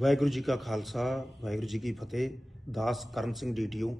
ਵਾਹਿਗੁਰੂ ਜੀ ਕਾ ਖਾਲਸਾ, ਵਾਹਿਗੁਰੂ ਜੀ ਕੀ ਫਤਿਹ, ਦਾਸ ਕਰਨ ਸਿੰਘ ਡੀਟੀਓ।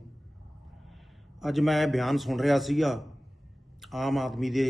ਅੱਜ ਮੈਂ ਬਿਆਨ ਸੁਣ ਰਿਹਾ ਸੀਗਾ ਆਮ ਆਦਮੀ ਦੇ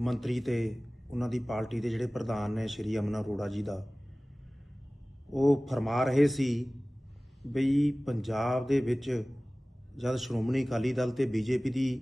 ਮੰਤਰੀ ਤੇ ਉਹਨਾਂ ਦੀ ਪਾਰਟੀ ਦੇ ਜਿਹੜੇ ਪ੍ਰਧਾਨ ਨੇ ਸ਼੍ਰੀ ਅਮਨ ਅਰੋੜਾ ਜੀ ਦਾ। ਉਹ ਫਰਮਾ ਰਹੇ ਸੀ ਬਈ ਪੰਜਾਬ ਦੇ ਵਿੱਚ ਜਦ ਸ਼੍ਰੋਮਣੀ ਅਕਾਲੀ ਦਲ ਤੇ ਬੀਜੇਪੀ ਦੀ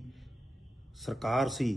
ਸਰਕਾਰ ਸੀ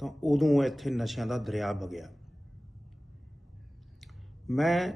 ਤਾਂ ਉਦੋਂ ਇੱਥੇ ਨਸ਼ਿਆਂ ਦਾ ਦਰਿਆ ਵਗਿਆ। ਮੈਂ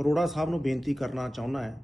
ਅਰੋੜਾ ਸਾਹਿਬ ਨੂੰ ਬੇਨਤੀ ਕਰਨਾ ਚਾਹੁੰਦਾ ਹੈ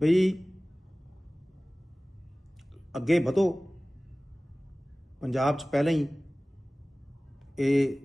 ਬਈ ਅੱਗੇ ਵਧੋ। ਪੰਜਾਬ 'ਚ ਪਹਿਲਾਂ ਹੀ ਇਹ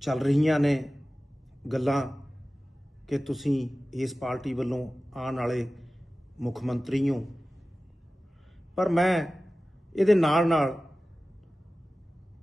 ਚੱਲ ਰਹੀਆਂ ਨੇ ਗੱਲਾਂ ਕਿ ਤੁਸੀਂ ਇਸ ਪਾਰਟੀ ਵੱਲੋਂ ਆਉਣ ਵਾਲੇ ਮੁੱਖ ਮੰਤਰੀ ਹੋ। ਪਰ ਮੈਂ ਇਹਦੇ ਨਾਲ ਨਾਲ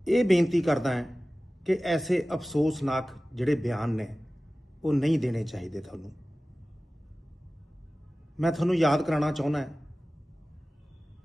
ਇਹ ਬੇਨਤੀ ਕਰਦਾ ਹਾਂ ਕਿ ਐਸੇ ਅਫਸੋਸਨਾਕ ਜਿਹੜੇ ਬਿਆਨ ਨੇ ਉਹ ਨਹੀਂ ਦੇਣੇ ਚਾਹੀਦੇ ਤੁਹਾਨੂੰ। ਮੈਂ ਤੁਹਾਨੂੰ ਯਾਦ ਕਰਾਉਣਾ ਚਾਹੁੰਦਾ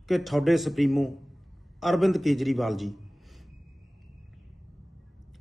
ਕਿ ਤੁਹਾਡੇ ਸੁਪਰੀਮੋ ਅਰਵਿੰਦ ਕੇਜਰੀਵਾਲ ਜੀ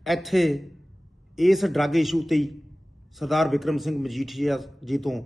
ਇੱਥੇ ਇਸ ਡਰੱਗ ਇਸ਼ੂ ਤੇ ਹੀ ਸਰਦਾਰ ਵਿਕਰਮ ਸਿੰਘ ਮਜੀਠੀਆ ਜੀ ਤੋਂ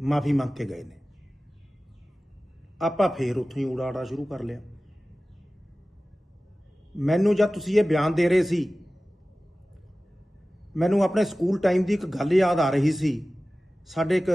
ਮਾਫੀ ਮੰਗ ਕੇ ਗਏ ਨੇ। ਆਪਾਂ ਫੇਰ ਉੱਥੋਂ ਹੀ ਉੜਾੜਾ ਸ਼ੁਰੂ ਕਰ ਲਿਆ। ਮੈਨੂੰ ਜਦ ਤੁਸੀਂ ਇਹ ਬਿਆਨ ਦੇ ਰਹੇ ਸੀ ਮੈਨੂੰ ਆਪਣੇ ਸਕੂਲ ਟਾਈਮ ਦੀ ਇੱਕ ਗੱਲ ਯਾਦ ਆ ਰਹੀ ਸੀ। ਸਾਡੇ ਇੱਕ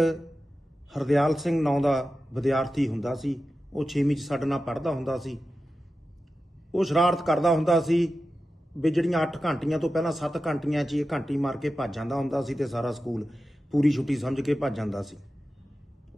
ਹਰਦਿਆਲ ਸਿੰਘ ਨਾਂ ਦਾ ਵਿਦਿਆਰਥੀ ਹੁੰਦਾ ਸੀ। ਉਹ 6ਵੀਂ ਚ ਸਾਡੇ ਨਾਲ ਪੜ੍ਹਦਾ ਹੁੰਦਾ ਸੀ। ਉਹ ਸ਼ਰਾਰਤ ਕਰਦਾ ਹੁੰਦਾ ਸੀ ਵੀ ਜਿਹੜੀਆਂ 8 ਘੰਟੀਆਂ ਤੋਂ ਪਹਿਲਾਂ 7 ਘੰਟੀਆਂ 'ਚ ਇਹ ਘੰਟੀ ਮਾਰ ਕੇ ਭੱਜ ਜਾਂਦਾ ਹੁੰਦਾ ਸੀ ਤੇ ਸਾਰਾ ਸਕੂਲ ਪੂਰੀ ਛੁੱਟੀ ਸਮਝ ਕੇ ਭੱਜ ਜਾਂਦਾ ਸੀ।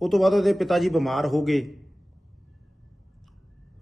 ਉਹ ਤੋਂ ਬਾਅਦ ਉਹਦੇ ਪਿਤਾ ਜੀ ਬਿਮਾਰ ਹੋ ਗਏ।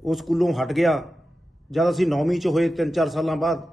ਉਹ ਸਕੂਲੋਂ ਹਟ ਗਿਆ। ਜਦ ਅਸੀਂ 9ਵੀਂ ਚ ਹੋਏ 3-4 ਸਾਲਾਂ ਬਾਅਦ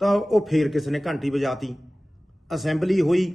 ਤਾਂ ਉਹ ਫੇਰ ਕਿਸੇ ਨੇ ਘੰਟੀ ਵਜਾਤੀ। ਅਸੈਂਬਲੀ ਹੋਈ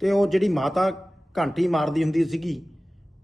ਤੇ ਉਹ ਜਿਹੜੀ ਮਾਤਾ ਘੰਟੀ ਮਾਰਦੀ ਹੁੰਦੀ ਸੀਗੀ,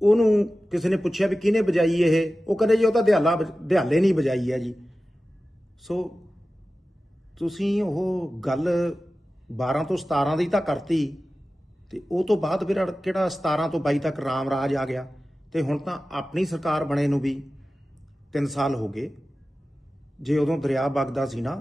ਉਹਨੂੰ ਕਿਸੇ ਨੇ ਪੁੱਛਿਆ ਵੀ ਕਿਹਨੇ ਵਜਾਈ ਇਹ? ਉਹ ਕਹਿੰਦੇ ਜੀ ਉਹ ਤਾਂ ਦਿਹਾਲਾ ਦਿਹਾਲੇ ਨਹੀਂ ਵਜਾਈ ਹੈ ਜੀ। ਸੋ ਤੁਸੀਂ ਉਹ ਗੱਲ 12 ਤੋਂ 17 ਦੀ ਤਾਂ ਕਰਤੀ ਤੇ ਉਹ ਤੋਂ ਬਾਅਦ ਫਿਰ ਕਿਹੜਾ 17 ਤੋਂ 22 ਤੱਕ ਰਾਮ ਰਾਜ ਆ ਗਿਆ ਤੇ ਹੁਣ ਤਾਂ ਆਪਣੀ ਸਰਕਾਰ ਬਣੇ ਨੂੰ ਵੀ 3 ਸਾਲ ਹੋ ਗਏ। ਜੇ ਉਦੋਂ ਦਰਿਆ ਵਗਦਾ ਸੀ ਨਾ,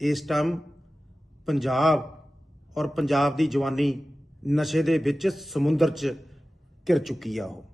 ਇਸ ਟਾਈਮ ਪੰਜਾਬ ਔਰ ਪੰਜਾਬ ਦੀ ਜਵਾਨੀ ਨਸ਼ੇ ਦੇ ਵਿੱਚ ਸਮੁੰਦਰ 'ਚ ਘਿਰ ਚੁੱਕੀ ਆ ਉਹ।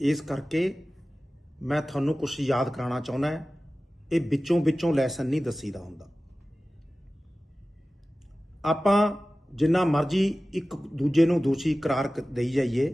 ਇਸ ਕਰਕੇ ਮੈਂ ਤੁਹਾਨੂੰ ਕੁਝ ਯਾਦ ਕਰਾਉਣਾ ਚਾਹੁੰਦਾ ਇਹ ਵਿੱਚੋਂ ਵਿੱਚੋਂ ਲੈਸਨ ਨਹੀਂ ਦੱਸੀਦਾ ਹੁੰਦਾ। ਆਪਾਂ ਜਿੰਨਾ ਮਰਜ਼ੀ ਇੱਕ ਦੂਜੇ ਨੂੰ ਦੋਸ਼ੀ ਕਰਾਰ ਦੇਈ ਜਾਈਏ,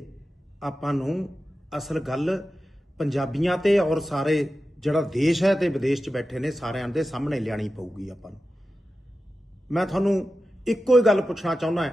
ਆਪਾਂ ਨੂੰ ਅਸਲ ਗੱਲ ਪੰਜਾਬੀਆਂ ਤੇ ਔਰ ਸਾਰੇ ਜਿਹੜਾ ਦੇਸ਼ ਹੈ ਤੇ ਵਿਦੇਸ਼ 'ਚ ਬੈਠੇ ਨੇ ਸਾਰਿਆਂ ਦੇ ਸਾਹਮਣੇ ਲਿਆਣੀ ਪਊਗੀ ਆਪਾਂ ਨੂੰ। ਮੈਂ ਤੁਹਾਨੂੰ ਇੱਕੋ ਹੀ ਗੱਲ ਪੁੱਛਣਾ ਚਾਹੁੰਦਾ ਹਾਂ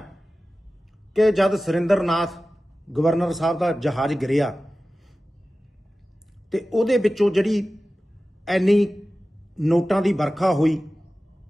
ਕਿ ਜਦ ਸੁਰਿੰਦਰਨਾਥ ਗਵਰਨਰ ਸਾਹਿਬ ਦਾ ਜਹਾਜ਼ ਗਿਰਿਆ ਤੇ ਉਹਦੇ ਵਿੱਚੋਂ ਜਿਹੜੀ ਐਨੀ ਨੋਟਾਂ ਦੀ ਵਰਖਾ ਹੋਈ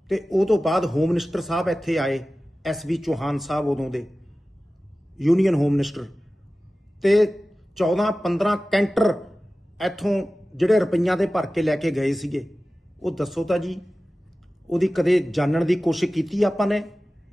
ਤੇ ਉਹ ਤੋਂ ਬਾਅਦ ਹੋਮ ਮਿਨਿਸਟਰ ਸਾਹਿਬ ਇੱਥੇ ਆਏ ਐਸ ਵੀ ਚੌਹਾਨ ਸਾਹਿਬ ਉਦੋਂ ਦੇ ਯੂਨੀਅਨ ਹੋਮ ਮਿਨਿਸਟਰ ਤੇ 14 15 ਕੈਂਟਰ ਇੱਥੋਂ ਜਿਹੜੇ ਰੁਪਈਆਂ ਦੇ ਭਰ ਕੇ ਲੈ ਕੇ ਗਏ ਸੀਗੇ। ਉਹ ਦੱਸੋ ਤਾਂ ਜੀ ਉਹਦੀ ਕਦੇ ਜਾਣਨ ਦੀ ਕੋਸ਼ਿਸ਼ ਕੀਤੀ ਆਪਾਂ ਨੇ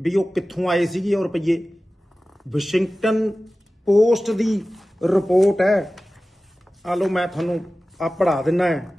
ਵੀ ਉਹ ਕਿੱਥੋਂ ਆਏ ਸੀਗੇ ਉਹ ਰੁਪਈਏ ਵਾਸ਼ਿੰਗਟਨ ਪੋਸਟ ਦੀ ਰਿਪੋਰਟ ਹੈ। ਆ ਲਓ ਮੈਂ ਤੁਹਾਨੂੰ ਆ ਪੜ੍ਹਾ ਦਿੰਨਾ ਹੈ।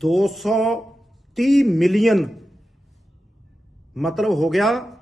230 ਮਿਲੀਅਨ ਮਤਲਬ ਹੋ ਗਿਆ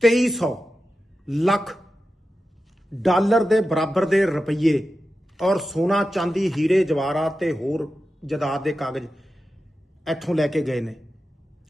2300 ਲੱਖ ਡਾਲਰ ਦੇ ਬਰਾਬਰ ਦੇ ਰੁਪਈਏ ਔਰ ਸੋਨਾ ਚਾਂਦੀ, ਹੀਰੇ, ਜਵਾਹਰਾਤ ਤੇ ਹੋਰ ਜਾਇਦਾਦ ਦੇ ਕਾਗਜ਼। ਇੱਥੋਂ ਲੈ ਕੇ ਗਏ ਨੇ।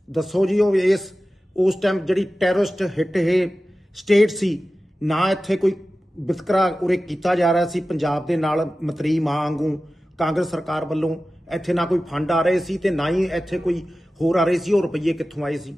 ਦੱਸੋ ਜੀ ਉਹ ਇਸ, ਉਸ ਟਾਈਮ ਜਿਹੜੀ ਟੈਰਰਿਸਟ ਹਿੱਟ ਇਹ ਸਟੇਟ ਸੀ, ਨਾ ਇੱਥੇ ਕੋਈ ਵਿਤਕਰਾ ਉਰੇ ਕੀਤਾ ਜਾ ਰਿਹਾ ਸੀ ਪੰਜਾਬ ਦੇ ਨਾਲ ਮਤਰੀ ਮਾਂ ਵਾਂਗੂ, ਕਾਂਗਰਸ ਸਰਕਾਰ ਵੱਲੋਂ। ਇੱਥੇ ਨਾ ਕੋਈ ਫੰਡ ਆ ਰਹੇ ਸੀ ਤੇ ਨਾ ਹੀ ਇੱਥੇ ਕੋਈ ਹੋਰ ਆ ਰਹੇ ਸੀ, ਉਹ ਰੁਪਈਏ ਕਿੱਥੋਂ ਆਏ ਸੀ?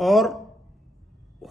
ਔਰ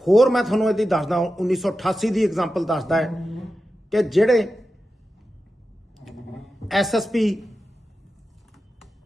ਹੋਰ ਮੈਂ ਤੁਹਾਨੂੰ ਇਹਦੀ ਦੱਸਦਾ 1988 ਦੀ ਐਗਜ਼ਾਮਪਲ ਦੱਸਦਾ ਹੈ ਕਿ ਜਿਹੜੇ ਐਸਐਸਪੀ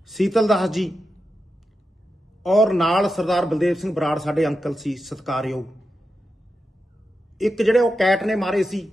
ਸੀਤਲ ਦਾਸ ਜੀ ਔਰ ਨਾਲ ਸਰਦਾਰ ਬਲਦੇਵ ਸਿੰਘ ਬਰਾੜ ਸਾਡੇ ਅੰਕਲ ਸੀ, ਸਤਕਾਰਯੋਗ। ਇੱਕ ਜਿਹੜੇ ਉਹ ਕੈਟ ਨੇ ਮਾਰੇ ਸੀ,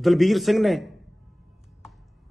ਦਲਬੀਰ ਸਿੰਘ ਨੇ,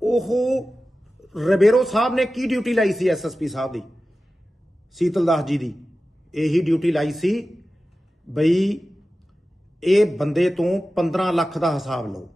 ਉਹ ਰਬੇਰੋ ਸਾਹਿਬ ਨੇ ਕੀ ਡਿਊਟੀ ਲਾਈ ਸੀ ਐਸਐਸਪੀ ਸਾਹਿਬ ਦੀ? ਸੀਤਲ ਦਾਸ ਜੀ ਦੀ। ਇਹੀ ਡਿਊਟੀ ਲਾਈ ਸੀ ਬਈ ਇਹ ਬੰਦੇ ਤੋਂ 15 ਲੱਖ ਦਾ ਹਿਸਾਬ ਲਓ।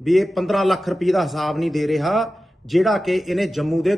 ਵੀ ਇਹ 15 ਲੱਖ ਰੁਪਏ ਦਾ ਹਿਸਾਬ ਨਹੀਂ ਦੇ ਰਿਹਾ, ਜਿਹੜਾ ਕਿ ਇਹਨੇ ਜੰਮੂ ਦੇ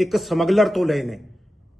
ਇੱਕ ਸਮਗਲਰ ਤੋਂ ਲਏ ਨੇ।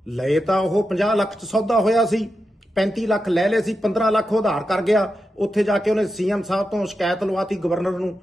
ਲਏ ਤਾਂ ਉਹ 50 ਲੱਖ ਚ ਸੌਦਾ ਹੋਇਆ ਸੀ 35 ਲੱਖ ਲੈ ਲਏ ਸੀ 15 ਲੱਖ ਉਧਾਰ ਕਰ ਗਿਆ। ਉੱਥੇ ਜਾ ਕੇ ਉਹਨੇ ਸੀਐਮ ਸਾਹਿਬ ਤੋਂ ਸ਼ਿਕਾਇਤ ਲਵਾਤੀ ਗਵਰਨਰ ਨੂੰ।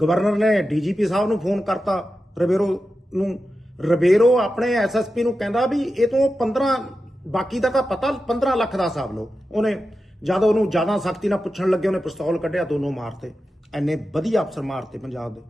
ਗਵਰਨਰ ਨੇ ਡੀਜੀਪੀ ਸਾਹਿਬ ਨੂੰ ਫੋਨ ਕਰਤਾ ਰਬੇਰੋ ਨੂੰ। ਰਬੇਰੋ ਆਪਣੇ ਐਸਐਸਪੀ ਨੂੰ ਕਹਿੰਦਾ ਵੀ ਇਹ ਤੋਂ 15 ਬਾਕੀ ਦਾ ਤਾਂ ਪਤਾ 15 ਲੱਖ ਦਾ ਹਿਸਾਬ ਲਓ। ਉਹਨੇ ਜਦ ਉਹਨੂੰ ਜ਼ਿਆਦਾ ਸਖਤੀ ਨਾਲ ਪੁੱਛਣ ਲੱਗੇ, ਉਹਨੇ ਪਿਸਤੌਲ ਕੱਢਿਆ ਦੋਨੋਂ ਮਾਰਤੇ। ਐਨੇ ਵਧੀਆ ਅਫਸਰ ਮਾਰਤੇ ਪੰਜਾਬ ਦੇ।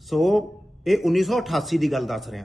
ਸੋ, ਇਹ 1988 ਦੀ ਗੱਲ ਦੱਸ ਰਿਹਾ।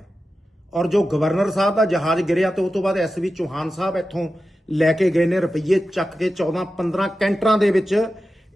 ਔਰ ਜੋ ਗਵਰਨਰ ਸਾਹਿਬ ਦਾ ਜਹਾਜ਼ ਗਿਰਿਆ ਤੇ ਉਸ ਤੋਂ ਬਾਅਦ ਐਸਵੀ ਚੌਹਾਨ ਸਾਹਿਬ ਇੱਥੋਂ ਲੈ ਕੇ ਗਏ ਨੇ ਰੁਪਈਏ ਚੱਕ ਕੇ 14 15 ਕੈਂਟਰਾਂ ਦੇ ਵਿੱਚ।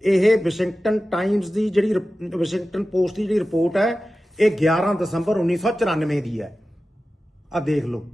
ਇਹ ਵਾਸ਼ਿੰਗਟਨ ਟਾਈਮਜ਼ ਦੀ ਜਿਹੜੀ ਰਿਪ- ਵਾਸ਼ਿੰਗਟਨ ਪੋਸਟ ਦੀ ਜਿਹੜੀ ਰਿਪੋਰਟ ਹੈ, ਇਹ 11 ਦਸੰਬਰ 1994 ਦੀ ਹੈ। ਆ ਦੇਖ ਲਓ।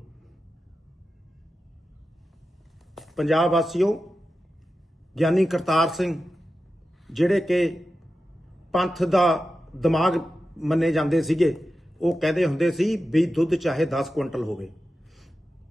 ਪੰਜਾਬ ਵਾਸੀਓ, ਗਿਆਨੀ ਕਰਤਾਰ ਸਿੰਘ, ਜਿਹੜੇ ਕਿ ਪੰਥ ਦਾ ਦਿਮਾਗ ਮੰਨੇ ਜਾਂਦੇ ਸੀਗੇ ਉਹ ਕਹਿੰਦੇ ਹੁੰਦੇ ਸੀ ਵੀ ਦੁੱਧ ਚਾਹੇ 10 ਕੁਇੰਟਲ ਹੋਵੇ।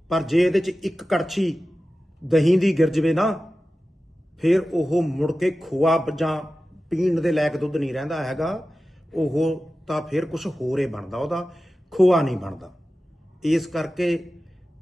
ਪਰ ਜੇ ਇਹਦੇ ਚ ਇੱਕ ਕੜਛੀ ਦਹੀਂ ਦੀ ਗਿਰ ਜਵੇ ਨਾ, ਫਿਰ ਉਹ ਮੁੜ ਕੇ ਖੋਆ ਜਾਂ ਪੀਣ ਦੇ ਲਾਇਕ ਦੁੱਧ ਨਹੀਂ ਰਹਿੰਦਾ ਹੈਗਾ। ਉਹ ਤਾਂ ਫਿਰ ਕੁਝ ਹੋਰ ਹੀ ਬਣਦਾ, ਉਹਦਾ ਖੋਆ ਨਹੀਂ ਬਣਦਾ। ਇਸ ਕਰਕੇ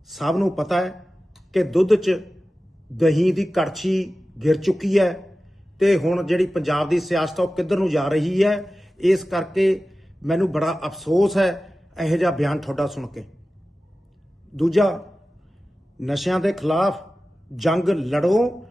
ਸਭ ਨੂੰ ਪਤਾ ਹੈ ਕਿ ਦੁੱਧ 'ਚ ਦਹੀਂ ਦੀ ਕੜਛੀ ਗਿਰ ਚੁੱਕੀ ਹੈ ਤੇ ਹੁਣ ਜਿਹੜੀ ਪੰਜਾਬ ਦੀ ਸਿਆਸਤ ਆ, ਉਹ ਕਿੱਧਰ ਨੂੰ ਜਾ ਰਹੀ ਹੈ? ਇਸ ਕਰਕੇ ਮੈਨੂੰ ਬੜਾ ਅਫਸੋਸ ਹੈ ਇਹੋ ਜਿਹਾ ਬਿਆਨ ਤੁਹਾਡਾ ਸੁਣ ਕੇ। ਦੂਜਾ, ਨਸ਼ਿਆਂ ਦੇ ਖਿਲਾਫ ਜੰਗ ਲੜੋ।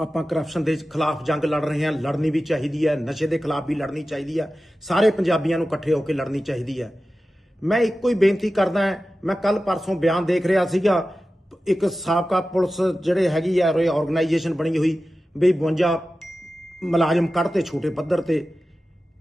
ਆਪਾਂ ਕਰਪਸ਼ਨ ਦੇ ਖਿਲਾਫ ਜੰਗ ਲੜ ਰਹੇ ਹਾਂ, ਲੜਨੀ ਵੀ ਚਾਹੀਦੀ ਹੈ, ਨਸ਼ੇ ਦੇ ਖਿਲਾਫ ਵੀ ਲੜਨੀ ਚਾਹੀਦੀ ਹੈ। ਸਾਰੇ ਪੰਜਾਬੀਆਂ ਨੂੰ ਇਕੱਠੇ ਹੋ ਕੇ ਲੜਨੀ ਚਾਹੀਦੀ ਹੈ। ਮੈਂ ਇੱਕੋ ਹੀ ਬੇਨਤੀ ਕਰਦਾ ਮੈਂ ਕੱਲ ਪਰਸੋਂ ਬਿਆਨ ਦੇਖ ਰਿਹਾ ਸੀਗਾ, ਇੱਕ ਸਾਬਕਾ ਪੁਲਿਸ ਜਿਹੜੇ ਹੈਗੀ ਆ ਉਹ ਆਰਗੇਨਾਈਜੇਸ਼ਨ ਬਣੀ ਹੋਈ ਵੀ 52 ਮੁਲਾਜ਼ਮ ਕੱਢਤੇ ਛੋਟੇ ਪੱਧਰ ਤੇ।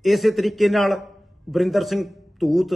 ਇਸੇ ਤਰੀਕੇ ਨਾਲ ਬਰਿੰਦਰ ਸਿੰਘ ਤੂਤ,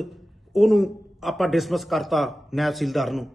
ਉਹਨੂੰ ਆਪਾਂ ਡਿਸਮਿਸ ਕਰਤਾ ਨਾਇਬ ਤਹਿਸੀਲਦਾਰ ਨੂੰ।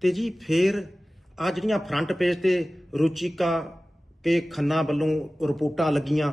ਤੇ ਜੀ ਫੇਰ ਆ ਜਿਹੜੀਆਂ ਫਰੰਟ ਪੇਜ ਤੇ ਰੁਚਿਕਾ ਕੇ ਖੰਨਾ ਵੱਲੋਂ ਰਿਪੋਰਟਾਂ ਲੱਗੀਆਂ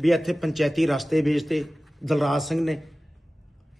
ਵੀ ਇੱਥੇ ਪੰਚਾਇਤੀ ਰਸਤੇ ਵੇਚਤੇ ਦਲਰਾਜ ਸਿੰਘ ਨੇ।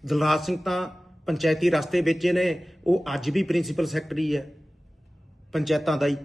ਦਲਰਾਜ ਸਿੰਘ ਤਾਂ ਪੰਚਾਇਤੀ ਰਸਤੇ ਵੇਚੇ ਨੇ, ਉਹ ਅੱਜ ਵੀ ਪ੍ਰਿੰਸੀਪਲ ਸੈਕਟਰੀ ਹੈ, ਪੰਚਾਇਤਾਂ ਦਾ ਹੀ।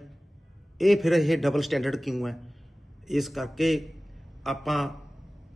ਇਹ ਫਿਰ ਇਹ ਡਬਲ ਸਟੈਂਡਰਡ ਕਿਉਂ ਹੈ? ਇਸ ਕਰਕੇ ਆਪਾਂ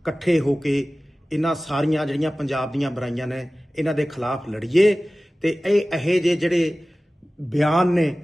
ਇਕੱਠੇ ਹੋ ਕੇ ਇਹਨਾਂ ਸਾਰੀਆਂ ਜਿਹੜੀਆਂ ਪੰਜਾਬ ਦੀਆਂ ਬੁਰਾਈਆਂ ਨੇ, ਇਹਨਾਂ ਦੇ ਖਿਲਾਫ ਲੜੀਏ ਤੇ ਇਹ ਇਹ ਜੇ ਜਿਹੜੇ ਬਿਆਨ ਨੇ,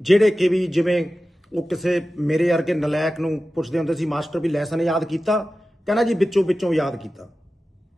ਜਿਹੜੇ ਕਿ ਵੀ ਜਿਵੇਂ ਉਹ ਕਿਸੇ ਮੇਰੇ ਵਰਗੇ ਨਲਾਇਕ ਨੂੰ ਪੁੱਛਦੇ ਹੁੰਦੇ ਸੀ, ਮਾਸਟਰ ਵੀ ਲੈਸਨ ਯਾਦ ਕੀਤਾ? ਕਹਿੰਦਾ ਜੀ ਵਿੱਚੋਂ ਵਿੱਚੋਂ ਯਾਦ ਕੀਤਾ।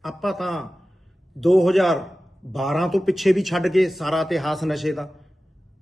ਆਪਾਂ ਤਾਂ 2012 ਤੋਂ ਪਿੱਛੇ ਵੀ ਛੱਡ ਗਏ ਸਾਰਾ ਇਤਿਹਾਸ ਨਸ਼ੇ ਦਾ।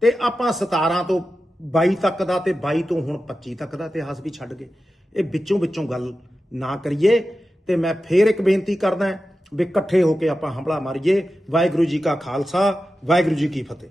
ਤੇ ਆਪਾਂ 17 ਤੋਂ 22 ਤੱਕ ਦਾ ਤੇ 22 ਤੋਂ ਹੁਣ 25 ਤੱਕ ਦਾ ਇਤਿਹਾਸ ਵੀ ਛੱਡ ਗਏ। ਇਹ ਵਿੱਚੋਂ ਵਿੱਚੋਂ ਗੱਲ ਨਾ ਕਰੀਏ। ਤੇ ਮੈਂ ਫੇਰ ਇੱਕ ਬੇਨਤੀ ਕਰਦਾ ਵੀ ਇਕੱਠੇ ਹੋ ਕੇ ਆਪਾਂ ਹਮਲਾ ਮਾਰੀਏ। ਵਾਹਿਗੁਰੂ ਜੀ ਕਾ ਖਾਲਸਾ, ਵਾਹਿਗੁਰੂ ਜੀ ਕੀ ਫਤਿਹ।